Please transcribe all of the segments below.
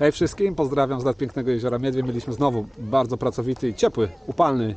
Hej wszystkim, pozdrawiam z nad pięknego jeziora Miedwie. Mieliśmy znowu bardzo pracowity i ciepły, upalny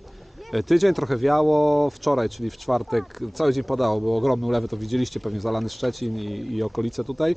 e, tydzień. Trochę wiało wczoraj, czyli w czwartek, cały dzień padało. Było ogromne ulewy, to widzieliście pewnie zalany Szczecin i, i okolice tutaj.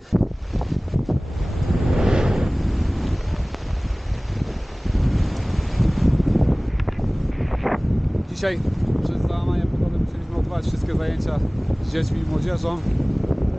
Dzisiaj przez załamanie pogody musieliśmy odbywać wszystkie zajęcia z dziećmi i młodzieżą,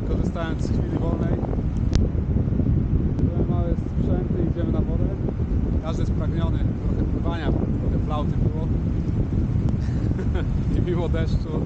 korzystając z chwili wolnej. Trochę flauty było. I miło deszczu,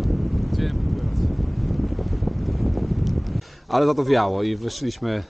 popływać. Ale za to wiało i wyszliśmy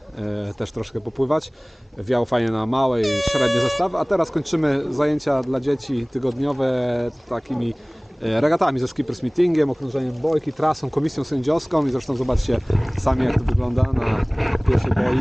e, też troszkę popływać. Wiało fajnie na małe i średnie zestawy, a teraz kończymy zajęcia dla dzieci tygodniowe takimi e, regatami ze skippers meetingiem, okrążeniem bojki, trasą, komisją sędziowską i zresztą zobaczcie sami jak to wygląda na pierwszej boi.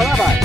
Bye-bye.